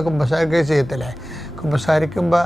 കുമ്പസാരിക്കുക ചെയ്യത്തില്ലേ? കുമ്പസാരിക്കുമ്പോൾ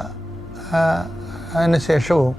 അതിന് ശേഷവും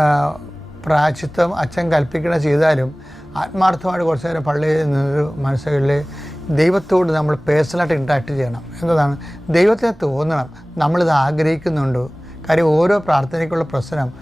ആ, പ്രായച്ചിത്തം അച്ഛൻ കൽപ്പിക്കണ ചെയ്താലും ആത്മാർത്ഥമായിട്ട് കുറച്ച് നേരം പള്ളിയിൽ നിന്നൊരു മനസ്സുകളിൽ ദൈവത്തോട് നമ്മൾ പേഴ്സണലായിട്ട് ഇൻട്രാക്ട് ചെയ്യണം. എന്നതാണ്. ദൈവത്തിനെ തോന്നണം. നമ്മളിത് ആഗ്രഹിക്കുന്നുണ്ട്. കാര്യം ഓരോ പ്രാർത്ഥനയ്ക്കുള്ള പ്രശ്നം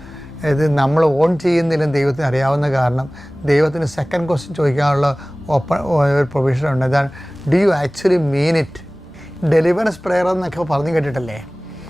ഇത് നമ്മൾ ഓൺ ചെയ്യുന്നില്ലെന്ന് ദൈവത്തിന് അറിയാവുന്ന കാരണം ദൈവത്തിന് സെക്കൻഡ് ക്വസ്റ്റ്യൻ ചോദിക്കാനുള്ള ഓപ്പൺ ഒരു പ്രൊവിഷൻ ഉണ്ട്. അതാണ് do you actually mean it deliverance prayer എന്നൊക്കെ പറഞ്ഞു കേട്ടിട്ടല്ലേ?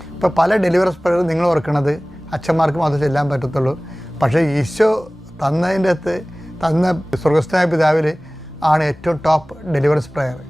ഇപ്പോൾ പല ഡെലിവറൻസ് പ്രെയർ നിങ്ങൾ ഓർക്കണത് അച്ഛന്മാർക്ക് മാത്രം ചെല്ലാൻ പറ്റത്തുള്ളൂ. പക്ഷേ ഈശോ തന്നതിന്റെ അകത്ത് തന്ന സ്വർഗസ്ഥനായ പിതാവിൽ ആണ് ഏറ്റവും ടോപ്പ് ഡെലിവറൻസ് പ്രെയർ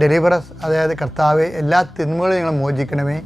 ഡെലിവറസ് അതായത് കർത്താവ് എല്ലാ തിന്മകളും ഞങ്ങൾ മോചിക്കണമേ.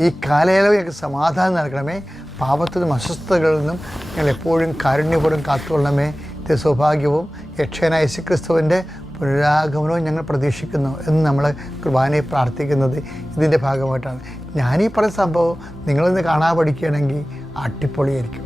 ഈ കാലയളവ് ഞങ്ങൾക്ക് സമാധാനം നൽകണമേ. പാപത്തിൽ നിന്നും അസ്വസ്ഥതകളിൽ നിന്നും ഞങ്ങൾ എപ്പോഴും കാരുണ്യപൂർവം കാത്തുകൊള്ളണമേ. സൗഭാഗ്യവും യക്ഷനായ യേശുക്രിസ്തുവിന്റെ പുനരാഗമനവും ഞങ്ങൾ പ്രതീക്ഷിക്കുന്നു എന്ന് നമ്മൾ കുർബാനയെ പ്രാർത്ഥിക്കുന്നത് ഇതിന്റെ ഭാഗമായിട്ടാണ്. ഞാനീ പറഞ്ഞ സംഭവം നിങ്ങളിന്ന് കാണാൻ പഠിക്കുകയാണെങ്കിൽ അട്ടിപ്പൊളിയായിരിക്കും